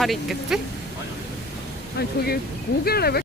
자리 있겠지? 아니 저기 뭐길래 왜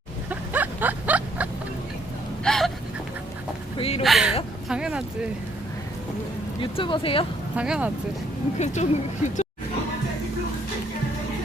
브이로그예요? 당연하지 유튜버세요? 당연하지 그좀 그좀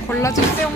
골라주세요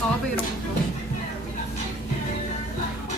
나도 이런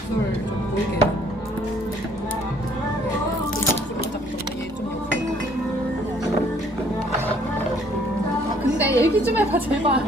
거술좀 보이게 근데 얘기 좀 해봐 제발.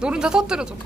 노른자 터뜨려줘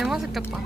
개맛있겠다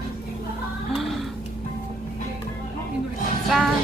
짠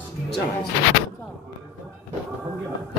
진짜 맛있어.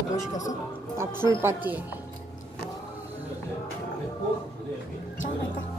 뭐 시켰어? 나 불바디 짠 할까?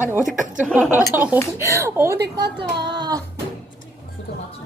아니 어디까지 와 어디, 어디까지 와 구도 맞춰.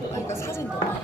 그러니까 사진 너무 하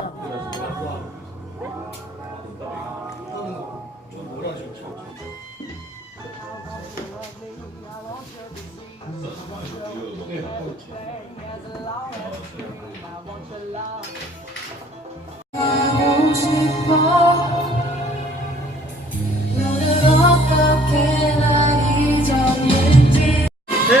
네?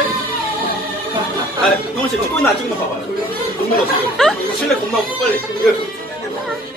아, 동원 씨, 꼬이나 안 찍은 거 봐봐요. 눈물 없어. 지금. 실내 겁나 없고, 빨리. 이거,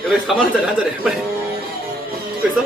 여기 4만 원짜리 한 잔에, 빨리. 찍고 있어?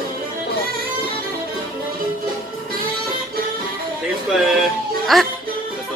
생일 축하해. 됐어.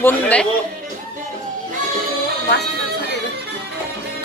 뭔데? 맛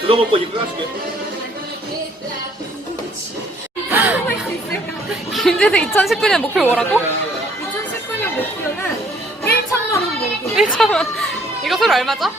그거 먹고 이거 까줄게. 김재생 2019년 목표 뭐라고? 2019년 목표는 1천만 원 모으기. 1천 원 이거 서로 얼마죠?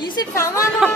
24만 원.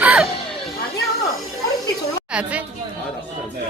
아니야. 허리띠 졸라. 해야지 아, 나쁘지 않네.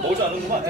먹지 않는구만.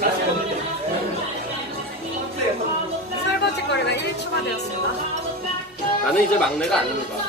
설거지 거리가 1 추가되었습니다. 나는 이제 막내가 아닙니다.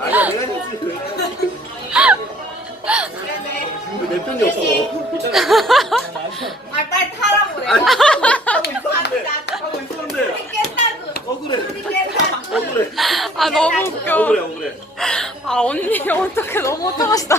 아니야, 내가 했지. 왜내 편이 없어? 있잖아. 아, 빨리 타라고 아니, 내가. 하고 있었는데. 하고 있었는데. 깼다고. 억울해. 깼다고. 억울해. 아 너무 웃겨 억울해, 억울해. 아 언니 어떡해 너무 어떡하시다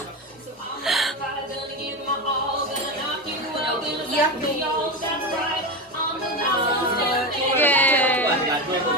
이게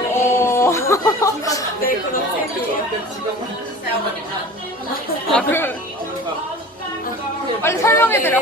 어... 네, 그런 셈이에요. 아 그 빨리 설명해 드려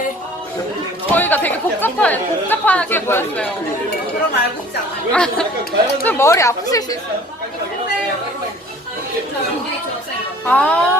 저희가 되게 복잡하, 복잡하게 보였어요 그럼 알고 있지 않아요? 좀 머리 아프실 수 있어요 아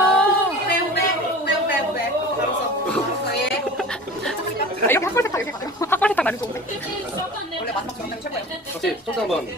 아, 이렇게 학벌 세탁 이렇게 가요 학벌 세탁 나는 좋은데 원래 마지막 정답이 최고예요. 혹시 손 한번.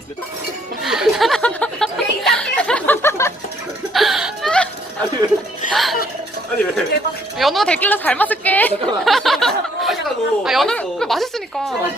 아니 왜? 아니 왜? 연우가 데킬라 잘 마실게 잠깐만. 맛있다고. 아 연우 맛있어. 그 맛있으니까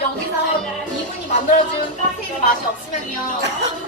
여기서 이분이 만들어준 칵테일 맛이 없으면요.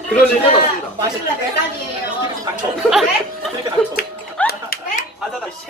그런 일은 없습니다. 마실라 내단이에요. 닥쳐. 네? 닥쳐. 네? 하다가 씨.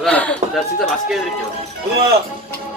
누나, 제가 진짜 맛있게 해드릴게요. 오늘아,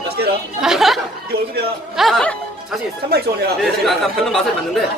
맛있게 해라. 네 얼굴이야. 아, 자신 있어. 3만 2천 원이야. 네, 지금 아까 방금 맛을 봤는데. 와.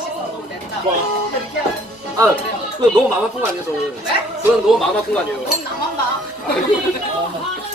아, 그거 너무 마음 아픈 거 아니에요, 저는? 네? 저는 너무 마음 아픈 거 아니에요? 너무 남았다.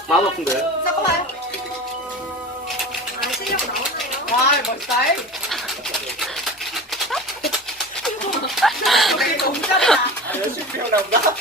마음 아픈데. 잠깐만. 아, 실력 나오네요. 와, 멋있다. 네, 너무 잘한다. 열심히 배우나 보다.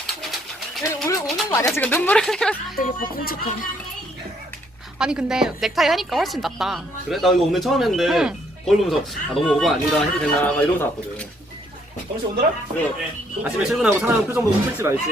아니야? 지금 눈물을 흘리면서. 되게 바쁜 척하네 아니 근데 넥타이 하니까 훨씬 낫다. 그래? 나 이거 오늘 처음 했는데 응. 거울 보면서 아 너무 오버 아닌가 해도 되나? 막 이러면서 왔거든. 정씨 오늘아? 그래서 아침에 출근하고 사나운 표정 보고 풀지 말지.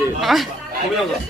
고민하고 왔어.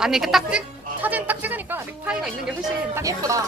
아니 그딱찍 사진 딱 찍으니까 넥타이가 있는 게 훨씬 딱 예쁘다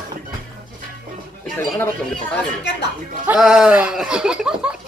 일단 이거 하나밖에 없는데 더 사야겠네 깬다. 아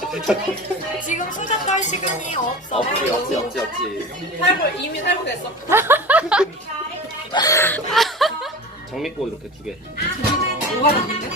지금 수작 할 시간이 없어. 없지 없지 없지 없지 탈불 이미 탈불했어. 장미꽃 이렇게 두 개 뭐가 났는데?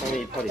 장미 이파리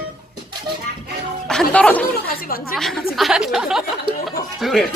안 떨어져 손으로 다시 만지고 지금 안 조용해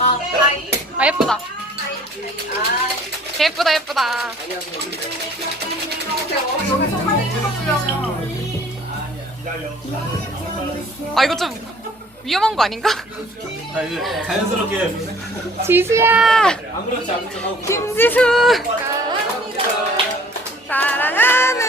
아, 아이. 아 예쁘다 예쁘다 예쁘다. 아 이거 좀 위험한 거 아닌가? 아 이제 자연스럽게. 지수야! 아무렇지 않은 척하고 김지수! 사랑하는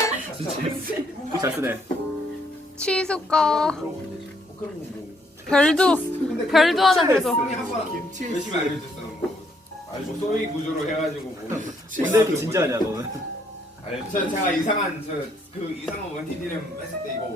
잘 쓰네. 취수 거 별도 별도 하나 그래도 열심히 알려줬어. 뭐, 아니 뭐 소위 구조로 해가지고 뭐. 근데 그 진짜 아니야 너는 아니 저 제가 이상한 저 그 이상한 원티디램 했을 때 이거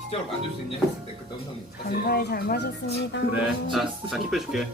실제로 만들 수 있냐 했을 때 그때 음성 사실. 감사히 잘 마셨습니다. 그래 자자 킵 빼줄게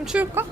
좀 추울까?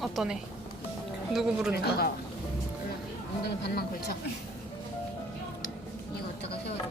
어떤 애? 누구 부르는 거야? 엉덩이 반만 걸쳐. 이거 어디다가 세워줘.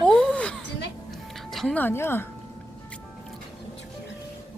어우 찐해? 장난 아니야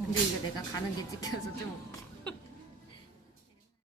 근데 이거 내가 가는 게 찍혀서 좀